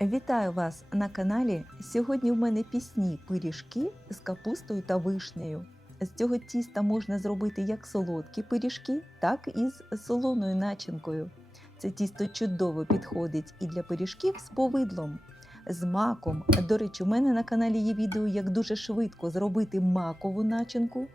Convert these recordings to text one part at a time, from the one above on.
Вітаю вас на каналі. Сьогодні в мене пісні пиріжки з капустою та вишнею. З цього тіста можна зробити як солодкі пиріжки, так і з солоною начинкою. Це тісто чудово підходить і для пиріжків з повидлом, з маком. До речі, у мене на каналі є відео, як дуже швидко зробити макову начинку.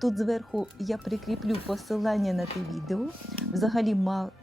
Тут зверху я прикріплю посилання на те відео. Взагалі,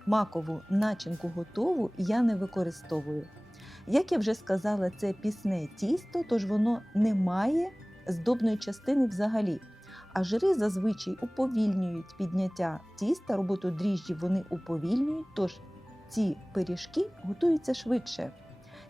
макову начинку готову я не використовую. Як я вже сказала, це пісне тісто, тож воно не має здобної частини взагалі. А жири зазвичай уповільнюють підняття тіста, роботу дріжджів вони уповільнюють, тож ці пиріжки готуються швидше.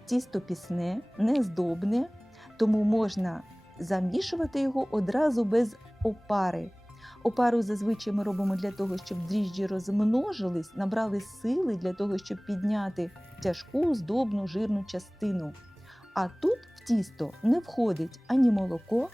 Тісто пісне, нездобне, тому можна замішувати його одразу без опари. Опару зазвичай ми робимо для того, щоб дріжджі розмножились, набрали сили для того, щоб підняти тяжку, здобну, жирну частину. А тут в тісто не входить ані молоко,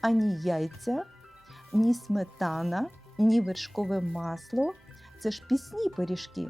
ані яйця, ні сметана, ні вершкове масло. Це ж пісні пиріжки.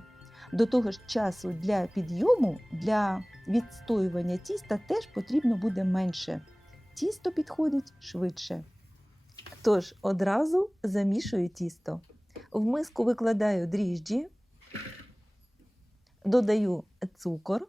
До того ж, часу для підйому, для відстоювання тіста теж потрібно буде менше. Тісто підходить швидше. Тож одразу замішую тісто. В миску викладаю дріжджі, додаю цукор,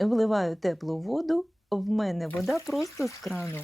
вливаю теплу воду. В мене вода просто з крану.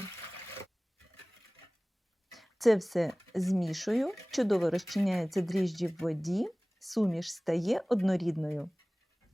Це все змішую, чудово розчиняються дріжджі в воді, суміш стає однорідною.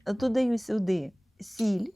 Додаю сюди сіль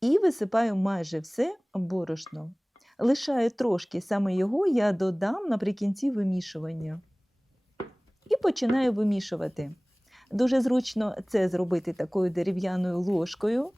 і висипаю майже все борошно. Лишаю трошки саме його, я додам наприкінці вимішування. І починаю вимішувати. Дуже зручно це зробити такою дерев'яною ложкою.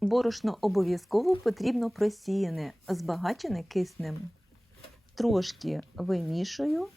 Борошно обов'язково потрібно просіяне, збагачене киснем. Трошки вимішую.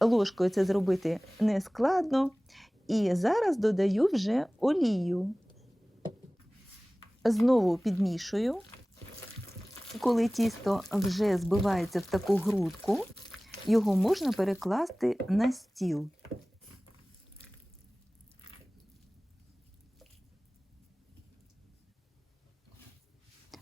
Ложкою це зробити не складно. І зараз додаю вже олію. Знову підмішую. Коли тісто вже збивається в таку грудку, його можна перекласти на стіл.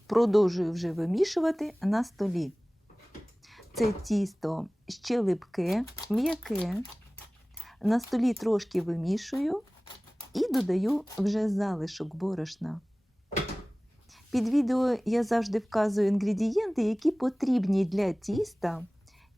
Продовжую вже вимішувати на столі. Це тісто ще липке, м'яке. На столі трошки вимішую і додаю вже залишок борошна. Під відео я завжди вказую інгредієнти, які потрібні для тіста,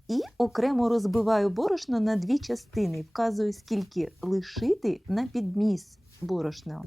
і окремо розбиваю борошно на дві частини, вказую, скільки лишити на підміс борошна.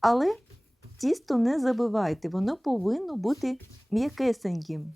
Але тісто не забивайте, воно повинно бути м'якесеньким.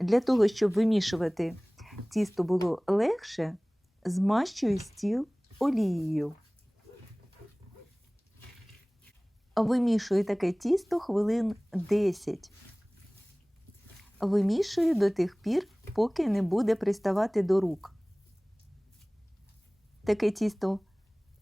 Для того, щоб вимішувати тісто було легше, змащую стіл олією. Вимішую таке тісто хвилин 10. Вимішую до тих пір, поки не буде приставати до рук. Таке тісто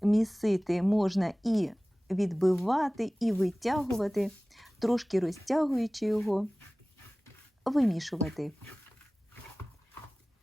місити можна і відбивати, і витягувати, трошки розтягуючи його, вимішувати.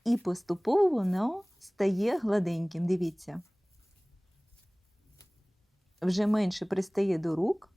І поступово воно стає гладеньким. Дивіться. Вже менше пристає до рук,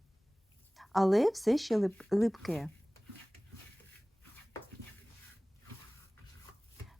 але все ще лип- липке.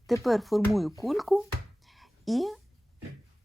Тепер формую кульку і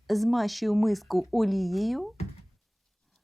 змащую миску олією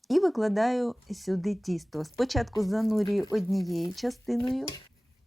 і викладаю сюди тісто. Спочатку занурюю однією частиною,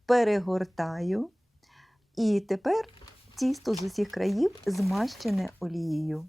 перегортаю, і тепер тісто з усіх країв змащене олією.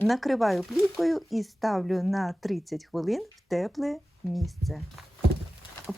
Накриваю плівкою і ставлю на 30 хвилин в тепле місце.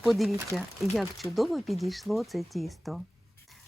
Подивіться, як чудово підійшло це тісто.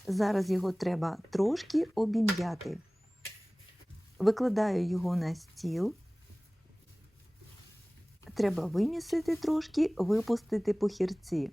Зараз його треба трошки обім'яти. Викладаю його на стіл. Треба вимісити трошки, випустити похірці.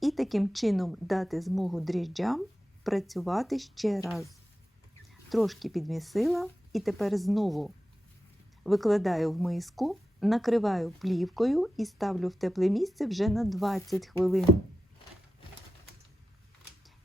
І таким чином дати змогу дріжджам працювати ще раз. Трошки підмісила і тепер знову викладаю в миску, накриваю плівкою і ставлю в тепле місце вже на 20 хвилин.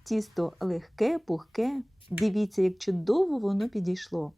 Тісто легке, пухке. Дивіться, як чудово воно підійшло.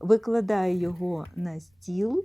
Викладаю його на стіл.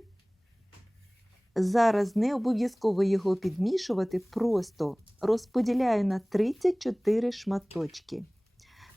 Зараз не обов'язково його підмішувати, просто розподіляю на 34 шматочки.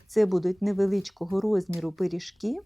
Це будуть невеличкого розміру пиріжки.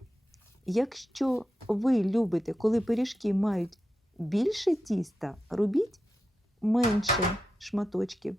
Якщо ви любите, коли пиріжки мають більше тіста, робіть менше шматочків.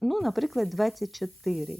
Ну, наприклад, 24.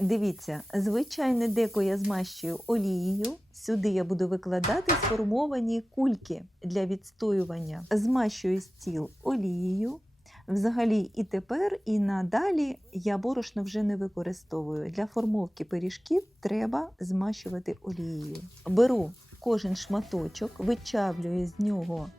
Дивіться, звичайне деко я змащую олією. Сюди я буду викладати сформовані кульки для відстоювання. Змащую стіл олією. Взагалі, і тепер, і надалі я борошно вже не використовую. Для формовки пиріжків треба змащувати олією. Беру кожен шматочок, вичавлюю з нього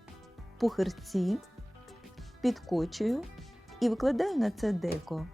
пухирці, підкочую і викладаю на це деко.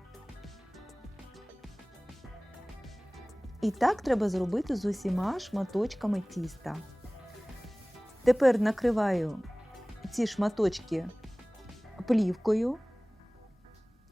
І так треба зробити з усіма шматочками тіста. Тепер накриваю ці шматочки плівкою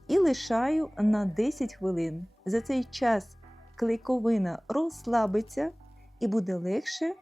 і лишаю на 10 хвилин. За цей час клейковина розслабиться і буде легше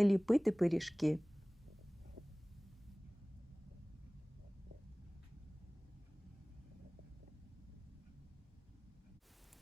ліпити пиріжки.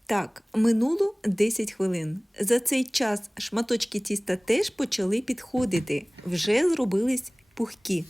Так, минуло 10 хвилин. За цей час шматочки тіста теж почали підходити, вже зробились пухкі.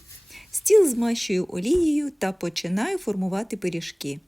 Стіл змащую олією та починаю формувати пиріжки.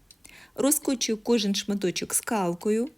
Розкочую кожен шматочок скалкою,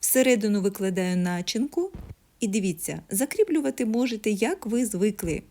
всередину викладаю начинку і дивіться, закріплювати можете, як ви звикли.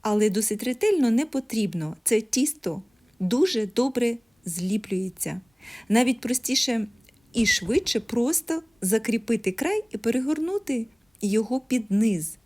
Але досить ретельно не потрібно. Це тісто дуже добре зліплюється. Навіть простіше і швидше просто закріпити край і перегорнути його під низ.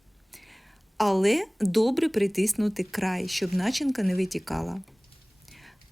Але добре притиснути край, щоб начинка не витікала.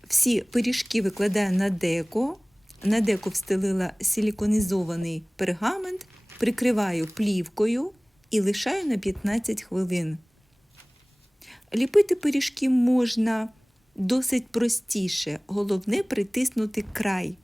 Всі пиріжки викладаю на деко. На деко встелила силіконізований пергамент, прикриваю плівкою і лишаю на 15 хвилин. Ліпити пиріжки можна досить простіше, головне притиснути край.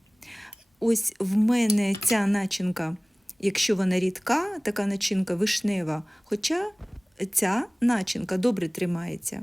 Ось в мене ця начинка, якщо вона рідка, така начинка вишнева, хоча ця начинка добре тримається.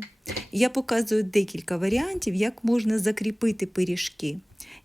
Я показую декілька варіантів, як можна закріпити пиріжки.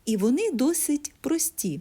І вони досить прості.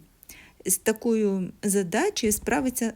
З такою задачею справиться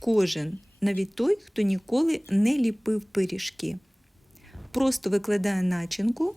кожен, навіть той, хто ніколи не ліпив пиріжки. Просто викладаю начинку,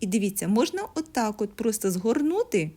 і дивіться, можна отак от просто згорнути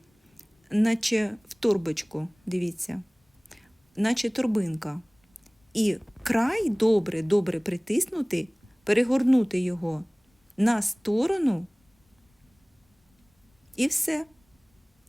наче в торбочку, дивіться, наче торбинка. І край добре-добре притиснути, перегорнути його на сторону, і все.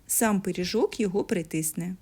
Сам пиріжок його притисне.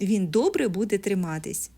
Він добре буде триматись.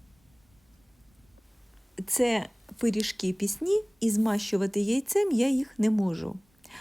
Це пиріжки пісні, і змащувати яйцем я їх не можу.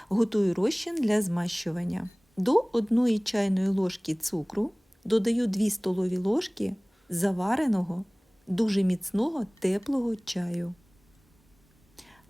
Готую розчин для змащування. До 1 чайної ложки цукру додаю 2 столові ложки завареного, дуже міцного теплого чаю.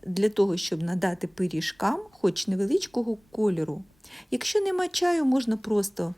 Для того, щоб надати пиріжкам хоч невеличкого кольору. Якщо нема чаю, можна просто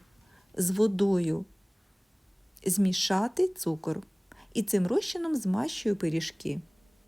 з водою змішати цукор і цим розчином змащую пиріжки.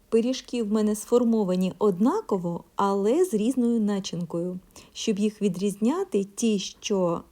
Пиріжки в мене сформовані однаково, але з різною начинкою. Щоб їх відрізняти, ті, що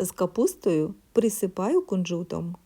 з капустою, присипаю кунжутом.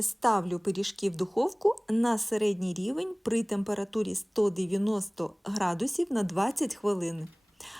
Ставлю пиріжки в духовку на середній рівень при температурі 190 градусів на 20 хвилин.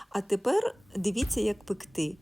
А тепер дивіться, як пекти.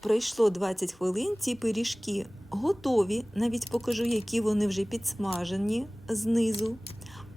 Пройшло 20 хвилин, ці пиріжки готові, навіть покажу, які вони вже підсмажені знизу.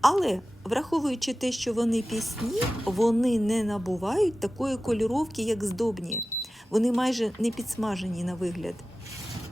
Але, враховуючи те, що вони пісні, вони не набувають такої кольоровки, як здобні. Вони майже не підсмажені на вигляд.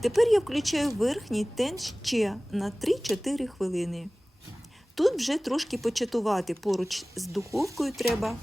Тепер я включаю верхній тен ще на 3-4 хвилини. Тут вже трошки початувати поруч з духовкою треба.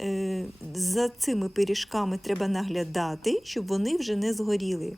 Е, за цими пиріжками треба наглядати, щоб вони вже не згоріли.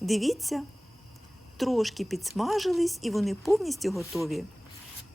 Дивіться, трошки підсмажились і вони повністю готові.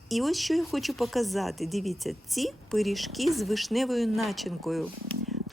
І ось що я хочу показати. Дивіться, ці пиріжки з вишневою начинкою.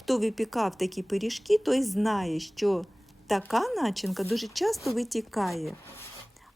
Хто випікав такі пиріжки, той знає, що така начинка дуже часто витікає.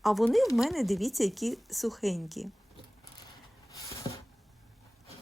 А вони в мене, дивіться, які сухенькі.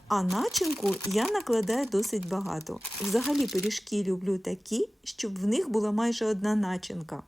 А начинку я накладаю досить багато. Взагалі пиріжки люблю такі, щоб в них була майже одна начинка.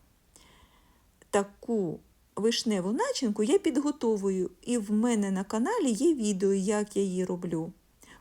Таку вишневу начинку я підготовую, і в мене на каналі є відео, як я її роблю.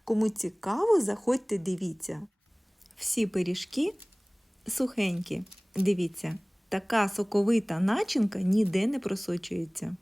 Кому цікаво, заходьте, дивіться. Всі пиріжки сухенькі. Дивіться, така соковита начинка ніде не просочується.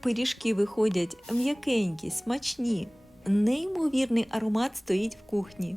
Пиріжки виходять м'якенькі, смачні, неймовірний аромат стоїть в кухні.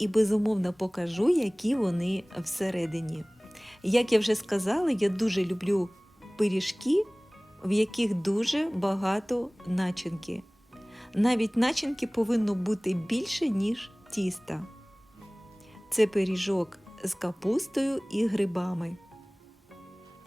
І безумовно покажу, які вони всередині. Як я вже сказала, я дуже люблю пиріжки, в яких дуже багато начинки. Навіть начинки повинно бути більше, ніж тіста. Це пиріжок з капустою і грибами.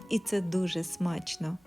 І це дуже смачно.